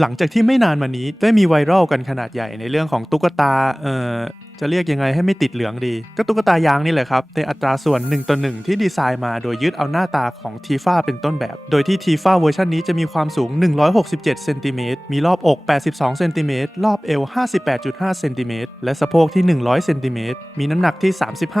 หลังจากที่ไม่นานมานี้ได้มีไวรัลกันขนาดใหญ่ในเรื่องของตุ๊กตาเอ่อ จะเรียกยังไงให้ไม่ติดเหลืองดี ก็ตุ๊กตายางนี่แหละครับ ในอัตราส่วน1ต่อ1ที่ดีไซน์มาโดยยึดเอาหน้าตาของทีฟ้าเป็นต้นแบบ โดยที่ทีฟ้าเวอร์ชันนี้จะมีความสูง 167เซนติเมตรมีรอบอก 82เซนติเมตรรอบเอว 58.5เซนติเมตรและสะโพกที่ 100เซนติเมตรมีน้ำหนักที่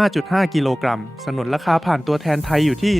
35.5 กิโลกรัมสนุนราคาผ่านตัวแทนไทยอยู่ที่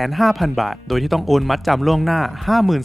15,000บาท โดยที่ต้องโอนมัดจำล่วงหน้า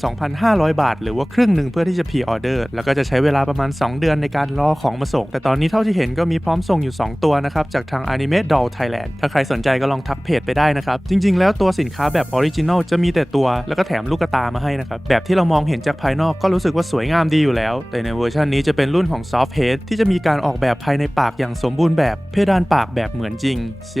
52,500 บาท หรือว่าครึ่งหนึ่งเพื่อที่จะพรีออเดอร์แล้วก็จะใช้เวลาประมาณ 2 เดือนในการรอของมาส่ง แต่ตอนนี้เท่าที่เห็นก็มีพร้อมส่งอยู่ 2 ตัวนะครับ จากทาง Anime Doll Thailand ถ้าใครสนใจก็ลองทักเพจไปได้นะครับ จริง ๆ แล้วตัวสินค้าแบบออริจินอลจะมีแต่ตัว แล้วก็แถมลูกตามาให้นะครับ แบบที่เรามองเห็นจากภายนอกก็รู้สึกว่าสวยงามดีอยู่แล้ว แต่ในเวอร์ชันนี้จะเป็นรุ่นของ Soft Head ที่จะมีการออกแบบภายในปากอย่างสมบูรณ์แบบ เพดานปากแบบเหมือนจริง ซิ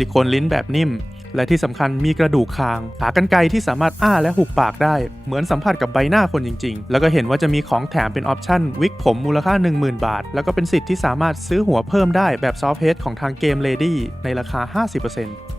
ลิโคนลิ้นแบบนิ่ม และที่สำคัญมีกระดูกคาง ขากรรไกรที่สามารถอ้าและหุบปากได้ เหมือนสัมผัสกับใบหน้าคนจริง ๆ แล้วก็เห็นว่าจะมีของแถมเป็นออปชั่นวิกผมมูลค่า 10,000 บาท แล้วก็เป็นสิทธิ์ที่สามารถซื้อหัวเพิ่มได้แบบซอฟต์เฮดของทางเกมเลดี้ในราคา 50%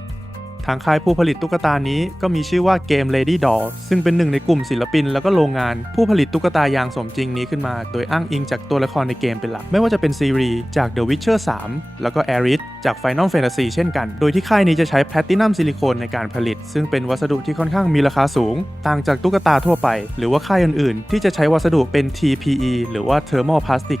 ทางค่ายผู้ผลิตตุ๊กตานี้ก็มีชื่อว่าเกม Lady Doll ซึ่งเป็นหนึ่งในกลุ่มศิลปิน แล้วก็โรงงาน ผู้ผลิตตุ๊กตายางสมจริงนี้ขึ้นมา โดยอ้างอิงจากตัวละครในเกมเป็นหลัก ไม่ว่าจะเป็นซีรีส์จาก The Witcher 3 แล้วก็ Aerith จาก Final Fantasy เช่นกัน โดยที่ค่ายนี้จะใช้แพลตินัมซิลิโคนในการผลิต ซึ่งเป็นวัสดุที่ค่อนข้างมีราคาสูง ต่างจากตุ๊กตาทั่วไป หรือว่าค่ายอื่นๆ ที่จะใช้วัสดุเป็น TPE หรือว่า Thermal Plastic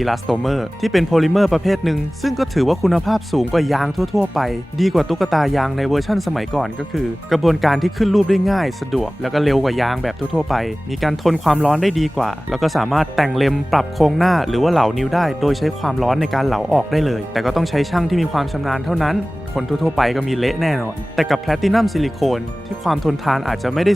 Elastomer ที่เป็นโพลิเมอร์ประเภทหนึ่งซึ่งก็ถือว่าคุณภาพสูงกว่ายางทั่ว ๆ ไป ดีกว่าตุ๊กตายางในเวอร์ชั่นสมัยก่อนก็คือ กระบวนการที่ขึ้นรูปได้ง่าย สะดวก แล้วก็เร็วกว่ายางแบบทั่วๆไป มีการทนความร้อนได้ดีกว่า แล้วก็สามารถแต่งเลมปรับโครงหน้าหรือว่าเหลานิ้วได้ โดยใช้ความร้อนในการเหลาออกได้เลย แต่ก็ต้องใช้ช่างที่มีความชำนาญเท่านั้นคนทั่วๆไปก็มีเละแน่นอน แต่กับแพลตินัมซิลิโคนที่ความทนทานอาจจะไม่ได้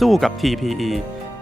สู้กับ TPE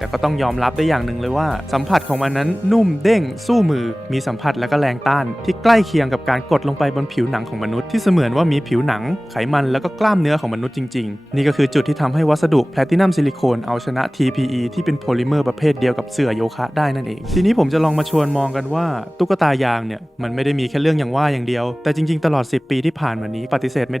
แต่ก็ต้องยอมรับได้อย่างหนึ่งเลยว่า สัมผัสของมันนั้นนุ่มเด้ง สู้มือ มีสัมผัสและก็แรงต้าน ที่ใกล้เคียงกับการกดลงไปบนผิวหนังของมนุษย์ที่เสมือนว่ามีผิวหนัง ไขมันแล้วก็กล้ามเนื้อของมนุษย์จริง ๆ นี่ก็คือจุดที่ทำให้วัสดุแพลตินัมซิลิโคนเอาชนะ TPE ที่เป็นโพลิเมอร์ประเภทเดียวกับเสื่อโยคะได้นั่นเอง ทีนี้ผมจะลองมาชวนมองกันว่า ตุ๊กตายางเนี่ยมันไม่ได้มีแค่เรื่องอย่างว่าอย่างเดียว แต่จริง ๆ ตลอด 10 ปีที่ผ่านมานี้ปฏิเสธไม่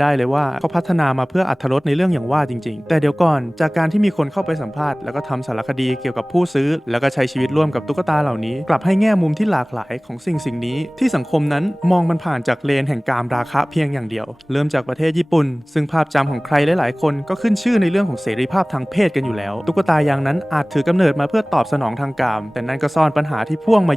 ได้เลยว่าเขาพัฒนามาเพื่ออัธรสในเรื่องอย่างว่าจริง ๆ แต่เดี๋ยวก่อนจากการที่มีคนเข้าไปสัมภาษณ์แล้วก็ทำสารคดีเกี่ยวกับผู้ซื้อ แล้วก็ใช้ชีวิตร่วมกับตุ๊กตาเหล่านี้ กลับให้แง่มุมที่หลากหลายของสิ่งสิ่งนี้ ที่สังคมนั้นมองมันผ่านจากเลนแห่งการราคะเพียงอย่างเดียว เริ่มจากประเทศญี่ปุ่น ซึ่งภาพจำของใครหลายๆ คนก็ขึ้นชื่อในเรื่องของเสรีภาพทางเพศกันอยู่แล้ว ตุ๊กตายางนั้นอาจถือกำเนิดมาเพื่อตอบสนองทางกามแต่นั่นก็ซ่อนปัญหาที่พ่วงมา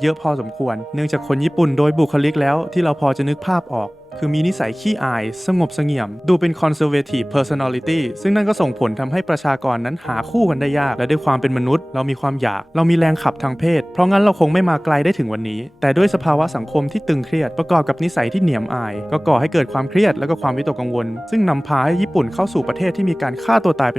เยอะพอสมควร เนื่องจากคนญี่ปุ่นโดยบุคลิกแล้วที่เราพอจะนึกภาพออก คือมีนิสัยขี้อาย สงบเสงี่ยม ดูเป็น conservative personality ซึ่งนั่นก็ส่งผลทำให้ประชากรนั้นหาคู่กันได้ยาก และด้วยความเป็นมนุษย์ เรามีความอยาก เรามีแรงขับทางเพศ เพราะงั้นเราคงไม่มาไกลได้ถึงวันนี้ แต่ด้วยสภาวะสังคมที่ตึงเครียดประกอบกับนิสัยที่เหนียมอาย ก็ก่อให้เกิดความเครียดและก็ความวิตกกังวล ซึ่งนำพาให้ญี่ปุ่นเข้าสู่ประเทศที่มีการฆ่าตัวตายเป็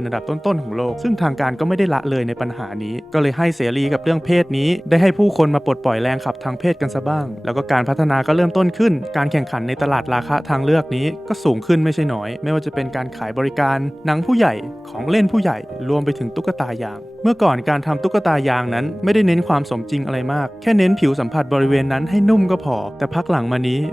นอันดับต้นๆของโลก ซึ่งทางการก็ไม่ได้ละเลยในปัญหานี้ ก็เลยให้เสรีกับเรื่องเพศนี้ ได้ให้ผู้คนมาปลดปล่อยแรงขับทางเพศกันซะบ้าง แล้วก็การพัฒนาก็เริ่มต้นขึ้น การแข่งขันในตลาดราคาทางเลือกนี้ก็สูงขึ้นไม่ใช่น้อย ไม่ว่าจะเป็นการขายบริการหนังผู้ใหญ่ของเล่นผู้ใหญ่รวมไปถึงตุ๊กตายาง เมื่อก่อนการทำตุ๊กตายางนั้น ไม่ได้เน้นความสมจริงอะไรมาก แค่เน้นผิวสัมผัสบริเวณนั้นให้นุ่มก็พอ แต่พักหลังมานี้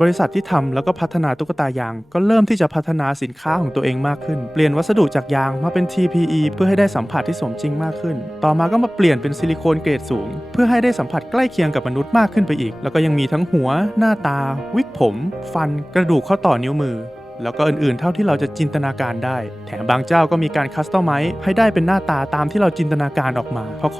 บริษัทที่ทำแล้วก็พัฒนาตุ๊กตายาง ก็เริ่มที่จะพัฒนาสินค้าของตัวเองมากขึ้น เปลี่ยนวัสดุจากยางมาเป็น TPE เพื่อให้ได้สัมผัสที่สมจริงมากขึ้น ต่อมาก็มาเปลี่ยนเป็นซิลิโคนเกรดสูง เพื่อให้ได้สัมผัสใกล้เคียงกับมนุษย์มากขึ้นไปอีก แล้วก็ยังมีทั้งหัว หน้าตา วิกผม ฟันกระดูกข้อต่อนิ้วมือ แล้วก็อื่นๆ เท่าที่เราจะจินตนาการได้ แถมบางเจ้าก็มีการคัสตอมไมซ์ให้ได้เป็นหน้าตาตามที่เราจินตนาการออกมาเพราะข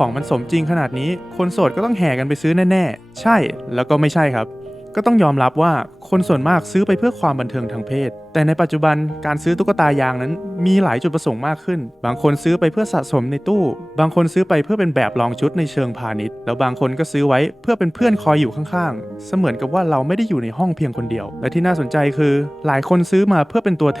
องมันสมจริงขนาดนี้ คนโสดก็ต้องแห่กันไปซื้อแน่ๆ ใช่แล้วก็ไม่ใช่ครับ ก็ต้องยอมรับว่าคนส่วนมากซื้อไปเพื่อความบันเทิงทางเพศ แต่ในปัจจุบันการซื้อตุ๊กตายางนั้นมีหลายจุดประสงค์มากขึ้น บางคนซื้อไปเพื่อสะสมในตู้ บางคนซื้อไปเพื่อเป็นแบบลองชุดในเชิงพาณิชย์ แล้วบางคนก็ซื้อไว้เพื่อเป็นเพื่อนคอยอยู่ข้างๆ เสมือนกับว่าเราไม่ได้อยู่ในห้องเพียงคนเดียว และที่น่าสนใจคือ หลายคนซื้อมาเพื่อเป็นตัวแ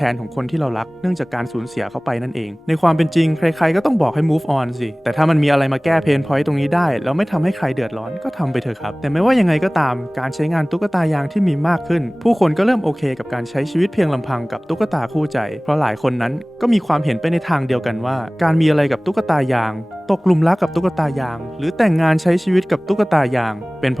ทนของคนที่เรารัก เนื่องจากการสูญเสียเข้าไปนั่นเอง ในความเป็นจริงใคร ๆ ก็ต้องบอกให้ move on สิ แต่ถ้ามันมีอะไรมาแก้เพนพอยต์ตรงนี้ได้แล้วไม่ทำให้ใครเดือดร้อนก็ทำไปเถอะครับ แต่ไม่ว่ายังไงก็ตาม การใช้งานตุ๊กตายางที่มีมากขึ้น ผู้คนก็เริ่มโอเค กับการใช้ชีวิตเพียงลำพังกับตุ๊กตาคู่ใจ เพราะหลายคนนั้นก็มีความเห็นไปในทางเดียวกันว่า การมีอะไรกับตุ๊กตายาง ตกหลุมรักกับตุ๊กตายาง หรือแต่งงานใช้ชีวิตกับตุ๊กตายาง เป็นเพ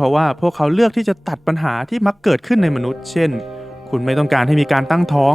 ราะว่าพวกเขาเลือกที่จะตัดปัญหาที่มักเกิดขึ้นในมนุษย์ เช่น คุณไม่ต้องการให้มีการตั้งท้อง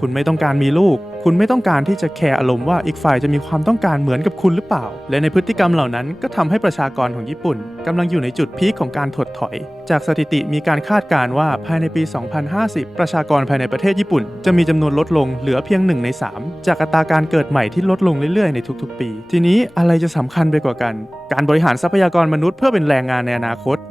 คุณไม่ต้องการมีลูก คุณไม่ต้องการที่จะแคร์อารมณ์ว่าอีกฝ่ายจะมีความต้องการเหมือนกับคุณหรือเปล่า และในพฤติกรรมเหล่านั้นก็ทำให้ประชากรของญี่ปุ่นกำลังอยู่ในจุดพีคของการถดถอย จากสถิติมีการคาดการณ์ว่าภายในปี 2050 ประชากรภายในประเทศญี่ปุ่น จะมีจำนวนลดลงเหลือเพียง 1 ใน 3 จากอัตราการเกิดใหม่ที่ลดลงเรื่อยๆในทุกๆ ปี ทีนี้อะไรจะสำคัญไปกว่ากัน การบริหารทรัพยากรมนุษย์เพื่อเป็นแรงงานในอนาคต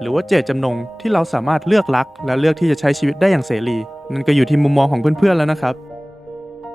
หรือว่าเจตจำนงที่เราสามารถเลือกรัก และเลือกที่จะใช้ชีวิตได้อย่างเสรีนั่นก็อยู่ที่มุมมองของเพื่อนๆแล้วนะครับ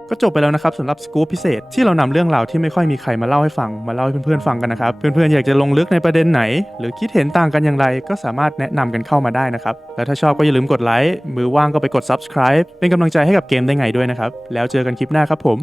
ก็จบไปแล้วนะครับสำหรับสกู๊ปพิเศษที่เรานำเรื่องราวที่ไม่ค่อยมีใครมาเล่าให้ฟังมาเล่าให้เพื่อนๆฟังกันนะครับ เพื่อนๆอยากจะลงลึกในประเด็นไหน หรือคิดเห็นต่างกันอย่างไร ก็สามารถแนะนำกันเข้ามาได้นะครับ แล้วถ้าชอบก็อย่าลืมกดไลค์มือว่างก็ไปกด subscribe เป็นกำลังใจให้กับเกมได้ไงด้วยนะครับแล้วเจอกันคลิปหน้าครับผม